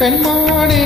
பெண்மானே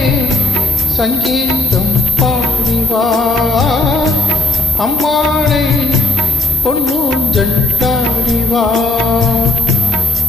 சங்கீதம் பாடிவார் அம்மானை பொன்னூஞ்சண்டாடிவார்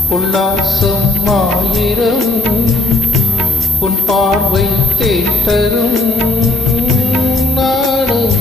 உல்லாசம் ஆயிரம் உன் பார்வை தேட்டரும் நாடும்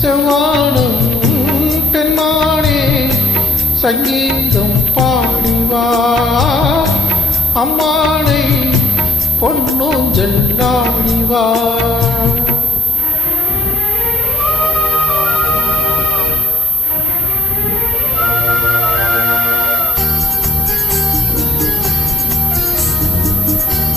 செவ்வானும் பெண்மானே சங்கீதம் பாடிவார் அம்மானை பொன்னும் ஜெண்டாடிவார்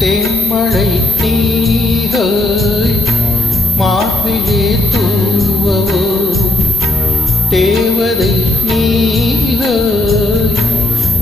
தேன்மழை நீகள் மார்பிலே தூவவோ தேவதை நீகள்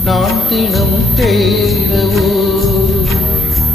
நான் தினம் தேடவோ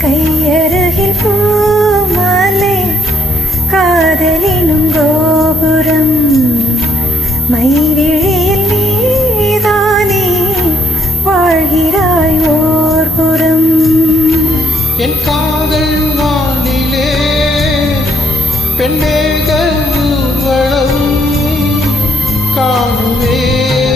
கையருகில் பூமாலை காதலினும் கோபுரம். மைவிழி என் மேக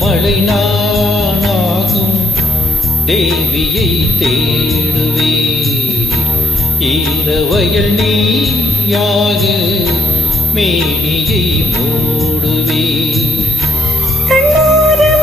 மழை நான் தேவியை தேடுவே ஈரவயல் நீயாக மேனியை மூடுவே கண்ணோரம்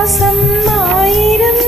பாசம் ஆயிரம்.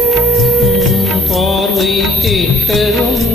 பார்வை கேட்டரும்